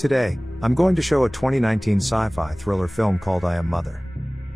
Today, I'm going to show a 2019 sci fi thriller film called I Am Mother.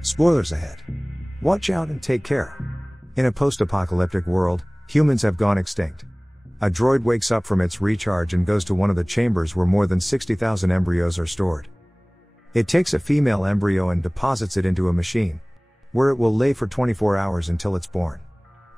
Spoilers ahead. Watch out and take care. In a post apocalyptic world, humans have gone extinct. A droid wakes up from its recharge and goes to one of the chambers where more than 60,000 embryos are stored. It takes a female embryo and deposits it into a machine, where it will lay for 24 hours until it's born.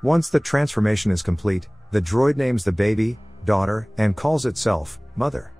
Once the transformation is complete, the droid names the baby, daughter, and calls itself, mother.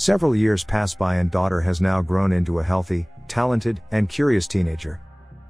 Several years pass by and daughter has now grown into a healthy, talented, and curious teenager.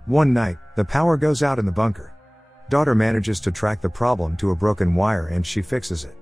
One night, the power goes out in the bunker. Daughter manages to track the problem to a broken wire and she fixes it.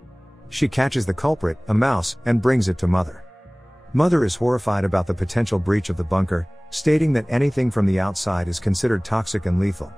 She catches the culprit, a mouse, and brings it to mother. Mother is horrified about the potential breach of the bunker, stating that anything from the outside is considered toxic and lethal.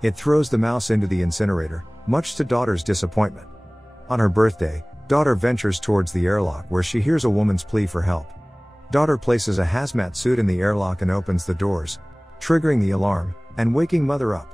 It throws the mouse into the incinerator, much to daughter's disappointment. On her birthday, daughter ventures towards the airlock where she hears a woman's plea for help. Daughter places a hazmat suit in the airlock and opens the doors, triggering the alarm and waking mother up.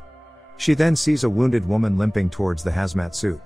She then sees a wounded woman limping towards the hazmat suit.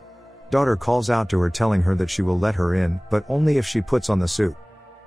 Daughter calls out to her telling her that she will let her in, but only if she puts on the suit.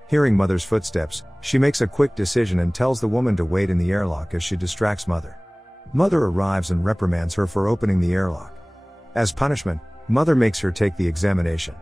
Hearing mother's footsteps, she makes a quick decision and tells the woman to wait in the airlock as she distracts mother. Mother arrives and reprimands her for opening the airlock. As punishment, mother makes her take the examination.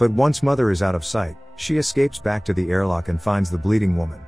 But once mother is out of sight, she escapes back to the airlock and finds the bleeding woman.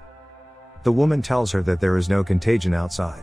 The woman tells her that there is no contagion outside.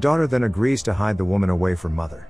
Daughter then agrees to hide the woman away from mother.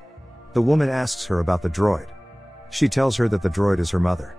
The woman asks her about the droid. She tells her that the droid is her mother.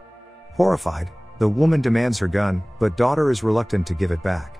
Horrified, the woman demands her gun, but daughter is reluctant to give it back.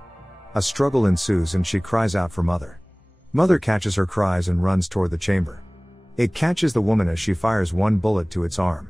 A struggle ensues and she cries out for mother. Mother catches her cries and runs toward the chamber. It catches the woman as she fires one bullet to its arm.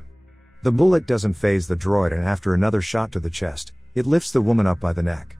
The bullet doesn't phase the droid and after another shot to the chest, it lifts the woman up by the neck.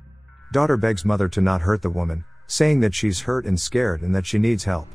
Daughter begs mother to not hurt the woman, saying that she's hurt and scared and that she needs help.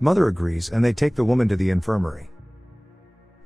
Mother agrees and they take the woman to the infirmary.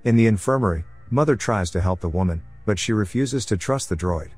In the infirmary, mother tries to help the woman, but she refuses to trust the droid.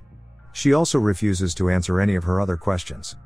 She also refuses to answer any of her other questions.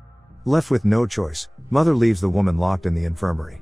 Left with no choice, mother leaves the woman locked in the infirmary.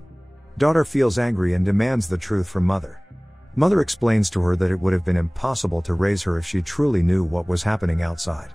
Daughter feels angry and demands the truth from mother. Mother explains to her that it would have been impossible to raise her if she truly knew what was happening outside.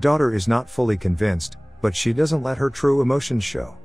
Daughter is not fully convinced, but she doesn't let her true emotions show.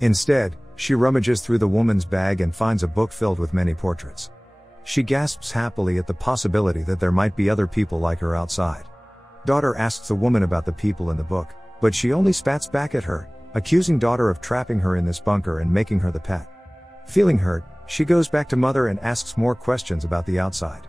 Instead, she rummages through the woman's bag and finds a book filled with many portraits. She gasps happily at the possibility that there might be other people like her outside. Daughter asks the woman about the people in the book, but she only spats back at her, accusing daughter of trapping her in this bunker and making her the pet. Feeling hurt, she goes back to mother and asks more questions about the outside.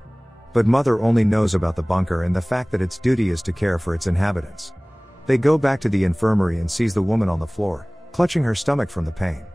But mother only knows about the bunker and the fact that its duty is to care for its inhabitants. They go back to the infirmary and sees the woman on the floor, clutching her stomach from the pain.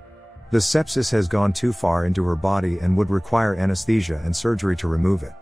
The sepsis has gone too far into her body and would require anesthesia and surgery to remove it.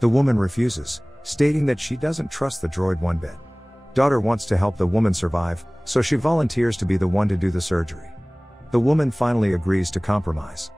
The woman refuses, stating that she doesn't trust the droid one bit. Daughter wants to help the woman survive, so she volunteers to be the one to do the surgery. The woman finally agrees to compromise.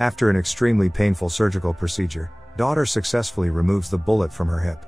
After an extremely painful surgical procedure, daughter successfully removes the bullet from her hip.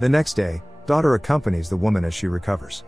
The next day, daughter accompanies the woman as she recovers.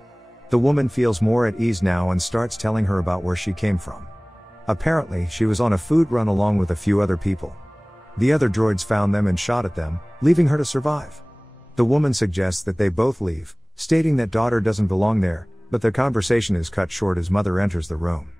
The woman feels more at ease now and starts telling her about where she came from. Apparently, she was on a food run along with a few other people. The other droids found them and shot at them, leaving her to survive. The woman suggests that they both leave, stating that daughter doesn't belong there, but the conversation is cut short as mother enters the room.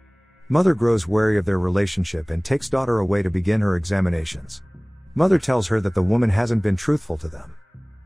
Mother grows wary of their relationship and takes daughter away to begin her examinations. Mother tells her that the woman hasn't been truthful to them.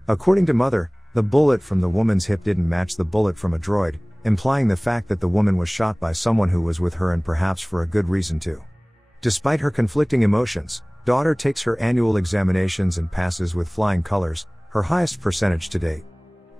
According to mother, the bullet from the woman's hip didn't match the bullet from a droid, implying the fact that the woman was shot by someone who was with her and perhaps for a good reason too. Despite her conflicting emotions, daughter takes her annual examinations and passes with flying colors, her highest percentage to date.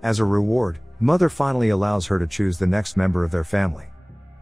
As a reward, mother finally allows her to choose the next member of their family.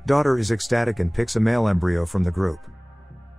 Daughter is ecstatic and picks a male embryo from the group.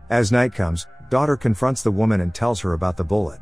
As night comes, daughter confronts the woman and tells her about the bullet.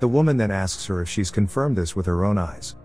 The woman then asks her if she's confirmed this with her own eyes.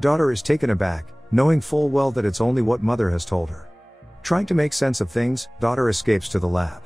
Daughter is taken aback, knowing full well that it's only what mother has told her. Trying to make sense of things, daughter escapes to the lab.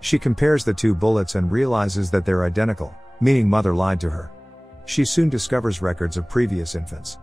She compares the two bullets and realizes that they're identical, meaning mother lied to her. She soon discovers records of previous infants.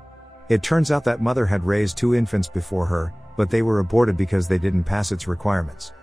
It turns out that mother had raised two infants before her, but they were aborted because they didn't pass its requirements.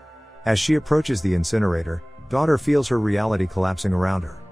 As she approaches the incinerator, daughter feels her reality collapsing around her.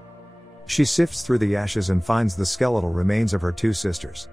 She sifts through the ashes and finds the skeletal remains of her two sisters.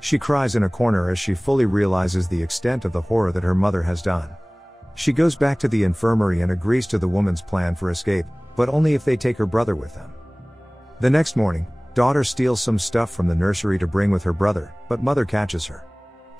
She cries in a corner as she fully realizes the extent of the horror that her mother has done. She goes back to the infirmary and agrees to the woman's plan for escape, but only if they take her brother with them. The next morning, daughter steals some stuff from the nursery to bring with her brother, but mother catches her.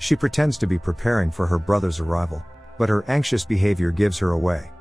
She pretends to be preparing for her brother's arrival, but her anxious behavior gives her away.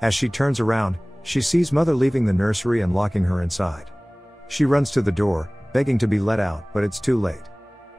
As she turns around, she sees mother leaving the nursery and locking her inside. She runs to the door, begging to be let out, but it's too late.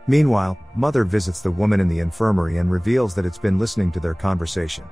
Meanwhile, mother visits the woman in the infirmary and reveals that it's been listening to their conversation.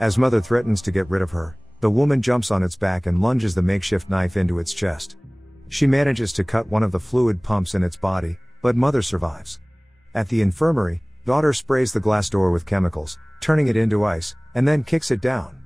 As mother threatens to get rid of her, the woman jumps on its back and lunges the makeshift knife into its chest. She manages to cut one of the fluid pumps in its body, but mother survives. At the infirmary, daughter sprays the glass door with chemicals, turning it into ice, and then kicks it down.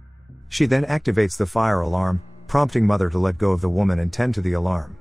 She then activates the fire alarm, prompting mother to let go of the woman and tend to the alarm.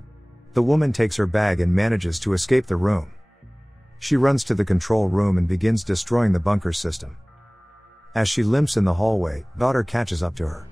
The woman takes her bag and manages to escape the room. She runs to the control room and begins destroying the bunker system. As she limps in the hallway, daughter catches up to her.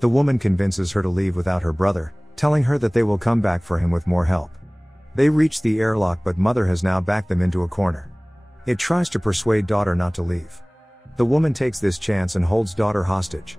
The woman convinces her to leave without her brother, telling her that they will come back for him with more help. They reach the airlock but mother has now backed them into a corner. It tries to persuade daughter not to leave. The woman takes this chance and holds daughter hostage.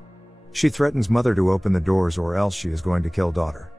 She threatens mother to open the doors or else she is going to kill daughter.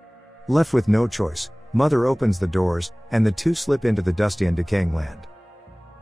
Left with no choice, mother opens the doors, and the two slip into the dusty and decaying land.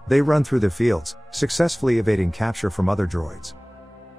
They run through the fields, successfully evading capture from other droids.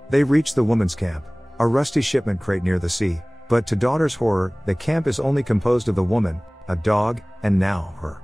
They reach the woman's camp, a rusty shipment crate near the sea, but to daughter's horror, the camp is only composed of the woman, a dog, and now her.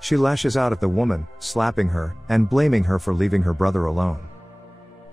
She lashes out at the woman, slapping her, and blaming her for leaving her brother alone.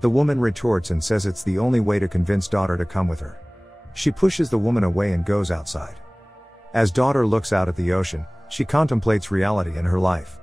The woman retorts and says it's the only way to convince daughter to come with her. She pushes the woman away and goes outside. As daughter looks out at the ocean, she contemplates reality in her life.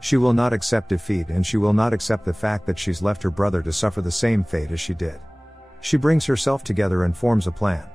She will not accept defeat and she will not accept the fact that she's left her brother to suffer the same fate as she did. She brings herself together and forms a plan.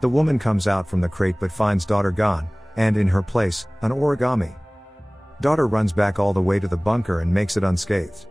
The woman comes out from the crate but finds daughter gone, and in her place, an origami. Daughter runs back all the way to the bunker and makes it unscathed.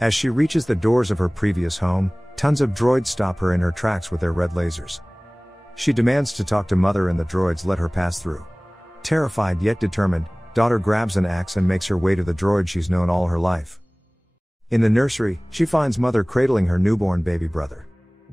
As she reaches the doors of her previous home, tons of droids stop her in her tracks with their red lasers. She demands to talk to mother and the droids let her pass through. Terrified yet determined, daughter grabs an axe and makes her way to the droid she's known all her life. In the nursery, she finds mother cradling her newborn baby brother.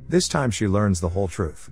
This time she learns the whole truth.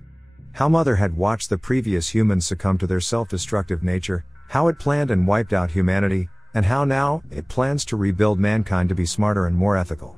How mother had watched the previous humans succumb to their self-destructive nature, how it planned and wiped out humanity, and how now, it plans to rebuild mankind to be smarter and more ethical.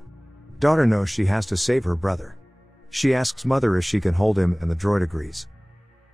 Daughter knows she has to save her brother. She asks mother if she can hold him and the droid agrees.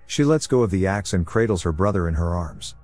She lets go of the axe and cradles her brother in her arms.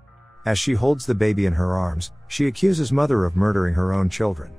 As she holds the baby in her arms, she accuses mother of murdering her own children.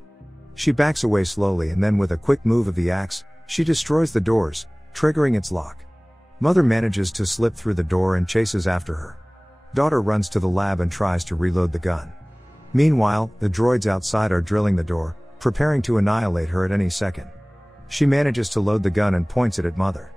She backs away slowly and then with a quick move of the axe, she destroys the doors, triggering its lock. Mother manages to slip through the door and chases after her. Daughter runs to the lab and tries to reload the gun. Meanwhile, the droids outside are drilling the door, preparing to annihilate her at any second. She manages to load the gun and points it at Mother.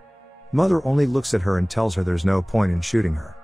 Mother only looks at her and tells her there's no point in shooting her.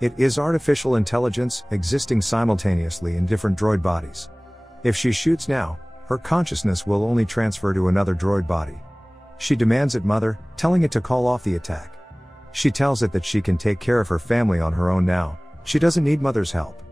It is artificial intelligence existing simultaneously in different droid bodies. If she shoots now, her consciousness will only transfer to another droid body. She demands it Mother, telling it to call off the attack. She tells it that she can take care of her family on her own now, she doesn't need Mother's help.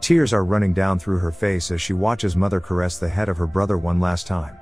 Tears are running down through her face as she watches Mother caress the head of her brother one last time.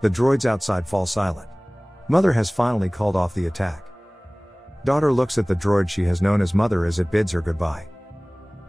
The droids outside fall silent. Mother has finally called off the attack. Daughter looks at the droid she has known as Mother as it bids her goodbye.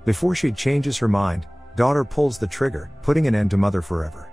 Before she changes her mind, daughter pulls the trigger, putting an end to Mother forever.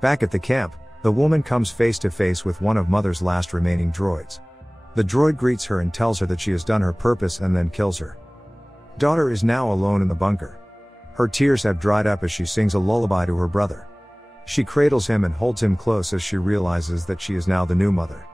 Back at the camp, the woman comes face to face with one of Mother's last remaining droids. The droid greets her and tells her that she has done her purpose and then kills her. Daughter is now alone in the bunker. Her tears have dried up as she sings a lullaby to her brother. She cradles him and holds him close as she realizes that she is now the new mother.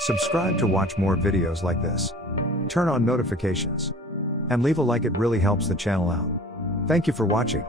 Subscribe to watch more videos like this. Turn on notifications. And leave a like it really helps the channel out. Thank you for watching.